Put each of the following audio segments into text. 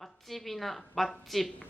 맛집이나 맛집.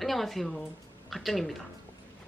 안녕하세요. 갓정입니다.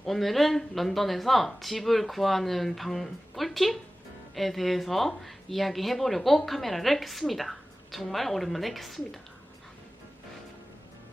오늘은 런던에서 집을 구하는 방 꿀팁에 대해서 이야기해보려고 카메라를 켰습니다. 정말 오랜만에 켰습니다.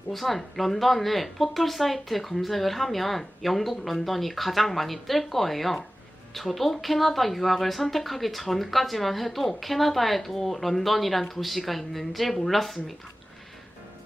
우선 런던을 포털 사이트 검색을 하면 영국 런던이 가장 많이 뜰 거예요 저도 캐나다 유학을 선택하기 전까지만 해도 캐나다에도 런던이란 도시가 있는지 몰랐습니다.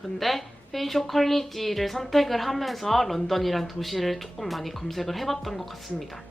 근데 페인쇼 컬리지를 선택을 하면서 런던이란 도시를 조금 많이 검색을 해봤던 것 같습니다.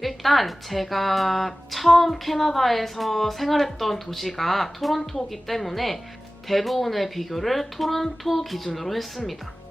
일단 제가 처음 캐나다에서 생활했던 도시가 토론토이기 때문에 대부분의 비교를 토론토 기준으로 했습니다.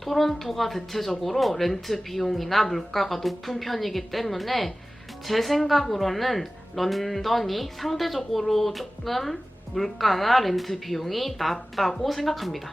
토론토가 대체적으로 렌트 비용이나 물가가 높은 편이기 때문에 제 생각으로는 런던이 상대적으로 조금 물가나 렌트 비용이 낮다고 생각합니다.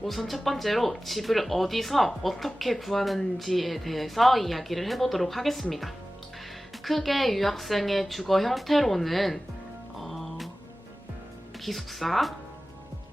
우선 첫 번째로 집을 어디서 어떻게 구하는지에 대해서 이야기를 해보도록 하겠습니다. 크게 유학생의 주거 형태로는 어, 기숙사,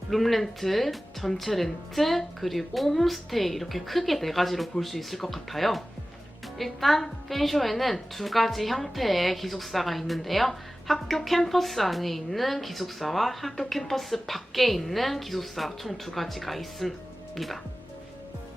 룸렌트, 전체 렌트, 그리고 홈스테이 이렇게 크게 네 가지로 볼 수 있을 것 같아요. 일단 펜쇼에는 두 가지 형태의 기숙사가 있는데요. 학교 캠퍼스 안에 있는 기숙사와 학교 캠퍼스 밖에 있는 기숙사 총 두 가지가 있습니다.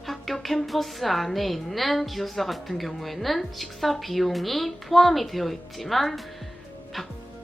학교 캠퍼스 안에 있는 기숙사 같은 경우에는 식사 비용이 포함이 되어 있지만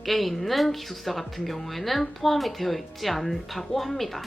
밖에 있는 기숙사 같은 경우에는 포함이 되어 있지 않다고 합니다.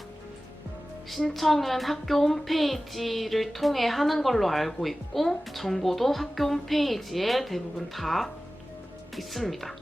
신청은 학교 홈페이지를 통해 하는 걸로 알고 있고 정보도 학교 홈페이지에 대부분 다 있습니다.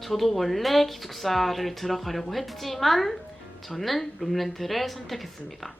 저도 원래 기숙사를 들어가려고 했지만 저는 룸렌트를 선택했습니다.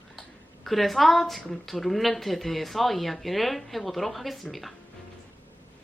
그래서 지금부터 룸렌트에 대해서 이야기를 해보도록 하겠습니다.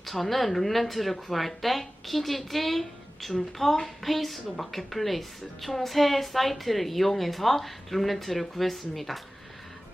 저는 룸렌트를 구할 때 키지지, 줌퍼, 페이스북 마켓플레이스 총 3사이트를 이용해서 룸렌트를 구했습니다.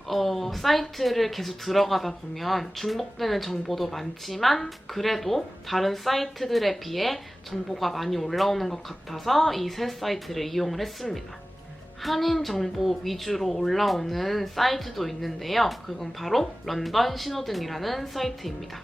어, 사이트를 계속 들어가다 보면 중복되는 정보도 많지만 그래도 다른 사이트들에 비해 정보가 많이 올라오는 것 같아서 이세 사이트를 이용을 했습니다. 한인 정보 위주로 올라오는 사이트도 있는데요. 그건 바로 런던 신호등이라는 사이트입니다.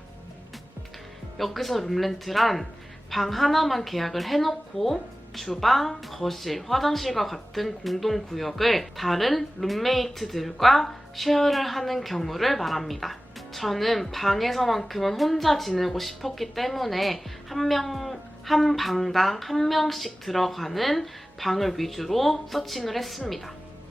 여기서 룸렌트란 방 하나만 계약을 해놓고 주방, 거실, 화장실과 같은 공동 구역을 다른 룸메이트들과 쉐어를 하는 경우를 말합니다. 저는 방에서만큼은 혼자 지내고 싶었기 때문에 한 명, 한 방당 한 명씩 들어가는 방을 위주로 서칭을 했습니다.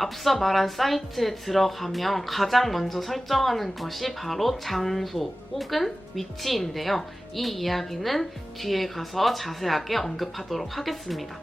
앞서 말한 사이트에 들어가면 가장 먼저 설정하는 것이 바로 장소 혹은 위치인데요. 이 이야기는 뒤에 가서 자세하게 언급하도록 하겠습니다.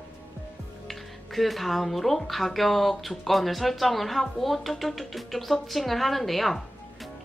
그 다음으로 가격 조건을 설정을 하고 쭉쭉쭉쭉쭉 서칭을 하는데요.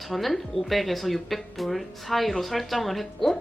저는 500에서 600불 사이로 설정을 했고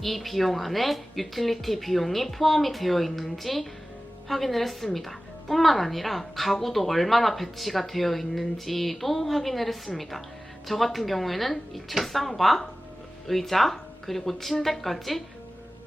이 비용 안에 유틸리티 비용이 포함이 되어 있는지 확인을 했습니다. 뿐만 아니라 가구도 얼마나 배치가 되어 있는지도 확인을 했습니다. 저 같은 경우에는 이 책상과 의자 그리고 침대까지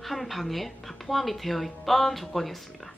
한 방에 다 포함이 되어 있던 조건이었습니다.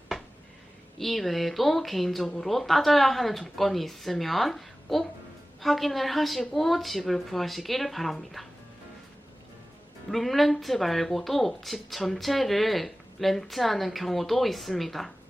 이 외에도 개인적으로 따져야 하는 조건이 있으면 꼭 확인을 하시고 집을 구하시길 바랍니다. 룸렌트 말고도 집 전체를 렌트하는 경우도 있습니다.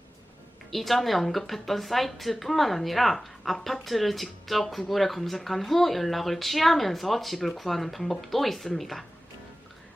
이전에 언급했던 사이트뿐만 아니라 아파트를 직접 구글에 검색한 후 연락을 취하면서 집을 구하는 방법도 있습니다.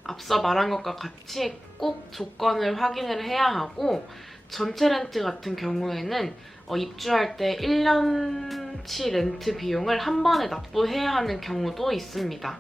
앞서 말한 것과 같이 꼭 조건을 확인을 해야 하고 전체 렌트 같은 경우에는 어, 입주할 때 1년치 렌트 비용을 한 번에 납부해야 하는 경우도 있습니다.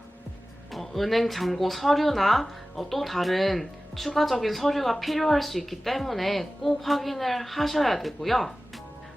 어, 은행 잔고 서류나 어, 또 다른 추가적인 서류가 필요할 수 있기 때문에 꼭 확인을 하셔야 되고요.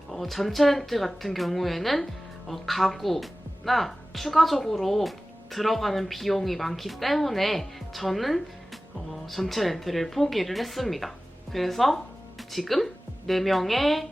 어, 전체 렌트 같은 경우에는 어, 가구나 추가적으로 들어가는 비용이 많기 때문에 저는 어, 전체 렌트를 포기를 했습니다. 그래서 지금 4명의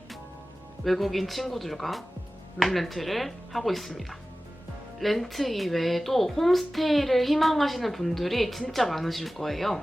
외국인 친구들과 룸렌트를 하고 있습니다. 렌트 이외에도 홈스테이를 희망하시는 분들이 진짜 많으실 거예요.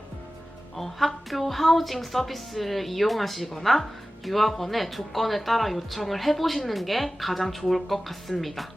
어, 학교 하우징 서비스를 이용하시거나 유학원의 조건에 따라 요청을 해보시는 게 가장 좋을 것 같습니다.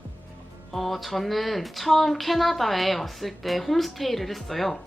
어, 저는 처음 캐나다에 왔을 때 홈스테이를 했어요.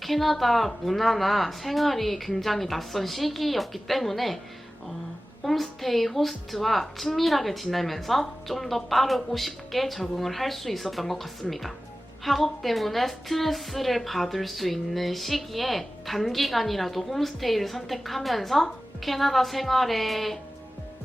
캐나다 문화나 생활이 굉장히 낯선 시기였기 때문에 어, 홈스테이 호스트와 친밀하게 지내면서 좀 더 빠르고 쉽게 적응을 할 수 있었던 것 같습니다. 학업 때문에 스트레스를 받을 수 있는 시기에 단기간이라도 홈스테이를 선택하면서 캐나다 생활에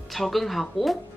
적응하고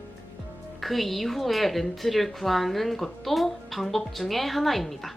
그 이후에 렌트를 구하는 것도 방법 중에 하나입니다.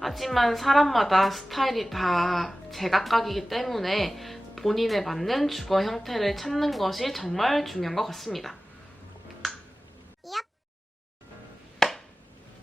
하지만 사람마다 스타일이 다 제각각이기 때문에 본인에 맞는 주거 형태를 찾는 것이 정말 중요한 것 같습니다.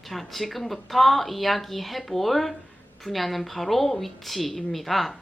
자, 지금부터 이야기해볼 분야는 바로 위치입니다.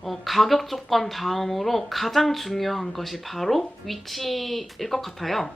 어, 가격 조건 다음으로 가장 중요한 것이 바로 위치일 것 같아요.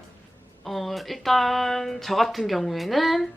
어, 일단 저 같은 경우에는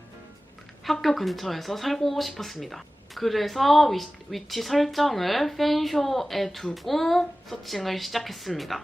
학교 근처에서 살고 싶었습니다. 그래서 위, 위치 설정을 팬쇼에 두고 서칭을 시작했습니다.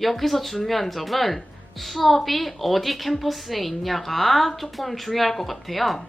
여기서 중요한 점은 수업이 어디 캠퍼스에 있냐가 조금 중요할 것 같아요.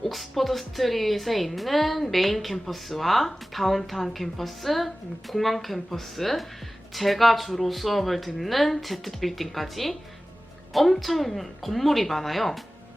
옥스퍼드 스트릿에 있는 메인 캠퍼스와 다운타운 캠퍼스, 공항 캠퍼스, 제가 주로 수업을 듣는 제트 빌딩까지 엄청 건물이 많아요.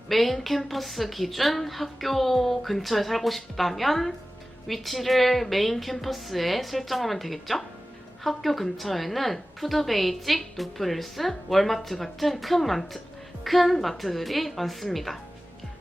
메인 캠퍼스 기준 학교 근처에 살고 싶다면 위치를 메인 캠퍼스에 설정하면 되겠죠? 학교 근처에는 푸드베이직, 노프릴스, 월마트 같은 큰 마트, 큰 마트들이 많습니다.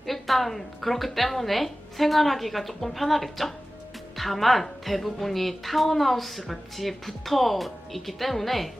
일단 그렇기 때문에 생활하기가 조금 편하겠죠? 다만 대부분이 타운하우스 같이 붙어 있기 때문에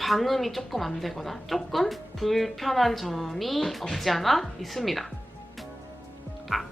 방음이 조금 안 되거나 조금 불편한 점이 없지 않아 있습니다. 아,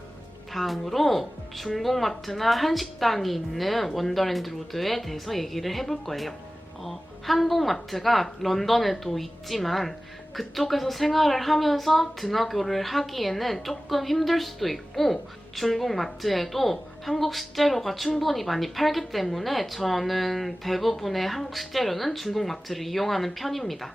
다음으로 중국마트나 한식당이 있는 원더랜드 로드에 대해서 얘기를 해볼 거예요. 어, 한국마트가 런던에도 있지만 그쪽에서 생활을 하면서 등하교를 하기에는 조금 힘들 수도 있고 중국 마트에도 한국 식재료가 충분히 많이 팔기 때문에 저는 대부분의 한국 식재료는 중국 마트를 이용하는 편입니다.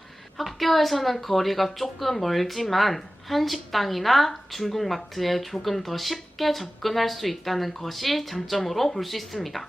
학교에서는 거리가 조금 멀지만 한식당이나 중국 마트에 조금 더 쉽게 접근할 수 있다는 것이 장점으로 볼 수 있습니다.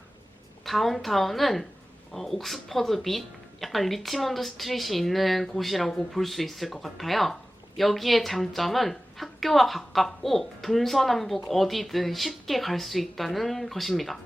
다운타운은 어, 옥스퍼드 및 약간 리치몬드 스트릿이 있는 곳이라고 볼 수 있을 것 같아요. 여기의 장점은 학교와 가깝고 동서남북 어디든 쉽게 갈 수 있다는 것입니다.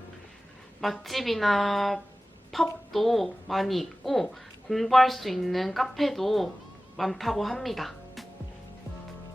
맛집이나 펍도 많이 있고 공부할 수 있는 카페도 많다고 합니다.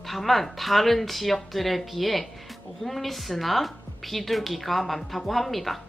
다만 다른 지역들에 비해 홈리스나 비둘기가 많다고 합니다.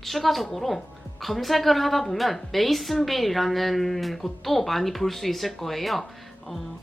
추가적으로 검색을 하다 보면 메이슨빌이라는 곳도 많이 볼 수 있을 거예요. 어,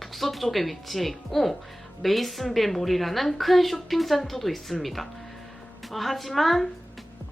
북서쪽에 위치해 있고 메이슨빌 몰이라는 큰 쇼핑센터도 있습니다. 어, 하지만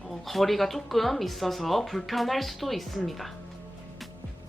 어, 거리가 조금 있어서 불편할 수도 있습니다.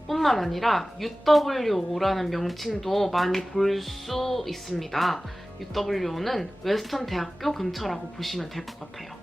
뿐만 아니라 UWO라는 명칭도 많이 볼 수 있습니다. UWO는 웨스턴 대학교 근처라고 보시면 될 것 같아요.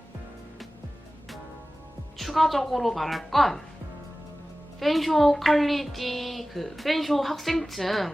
추가적으로 말할 건 펜쇼 컬리지 그 펜쇼 학생증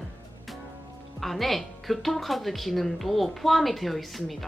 안에 교통카드 기능도 포함이 되어 있습니다.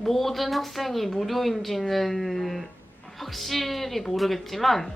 모든 학생이 무료인지는 확실히 모르겠지만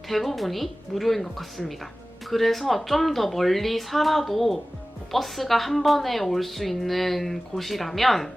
대부분이 무료인 것 같습니다. 그래서 좀 더 멀리 살아도 버스가 한 번에 올 수 있는 곳이라면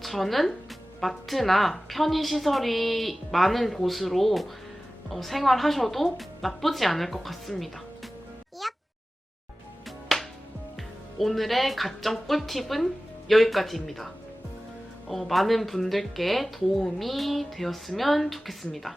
저는 마트나 편의시설이 많은 곳으로 어, 생활하셔도 나쁘지 않을 것 같습니다. 오늘의 가점 꿀팁은 여기까지입니다. 어, 많은 분들께 도움이 되었으면 좋겠습니다.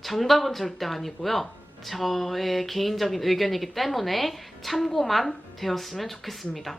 정답은 절대 아니고요. 저의 개인적인 의견이기 때문에 참고만 되었으면 좋겠습니다.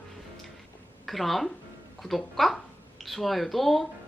그럼 구독과 좋아요도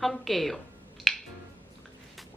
함께해요.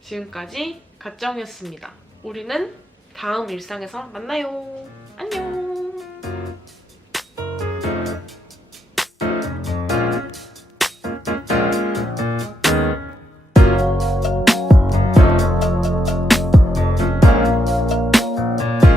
지금까지 가정이었습니다. 우리는 다음 일상에서 만나요.